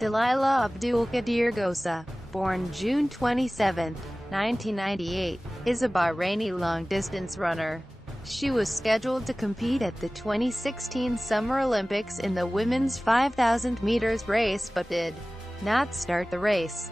Dalila Abdulkadir Gosa, born June 27, 1998, is a Bahraini long-distance runner. She was scheduled to compete at the 2016 Summer Olympics in the women's 5,000 meters race but did not start the race.